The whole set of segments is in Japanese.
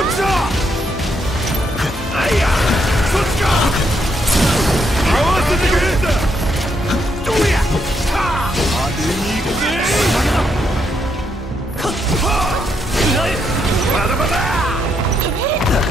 っちだ！あいや。そっちか。合わせてくれんだどうや。はあ。派手に行くぜはあ。まだまだ。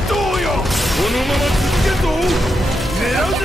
どうよ。このまま続けんぞ。狙うぜ。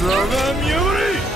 ザガ見破れ。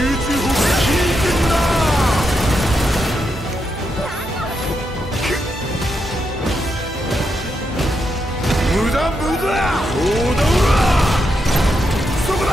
がんだ無駄無駄そうだおらそこだ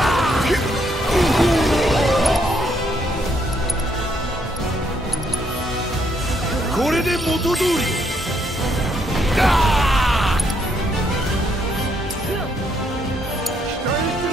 これで元通りだ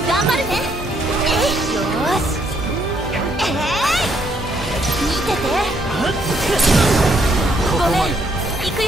頑張るね。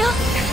よ。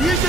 冷えてるぜ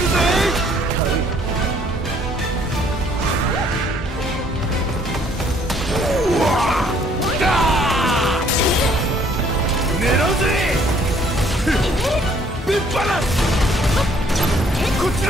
うわだ狙うぜぶっ放すこっちだ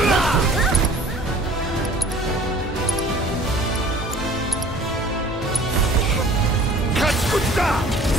勝ちこっちだ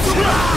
そこ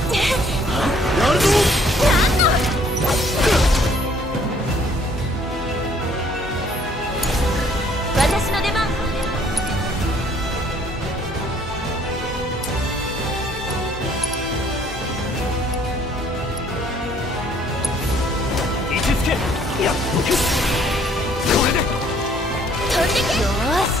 位置づけ。やっこれで。飛んでけよーし。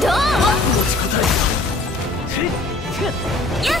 どう？持ちこたえやっ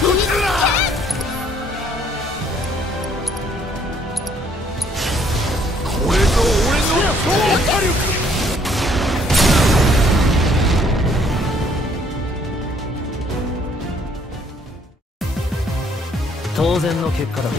当然の結果だ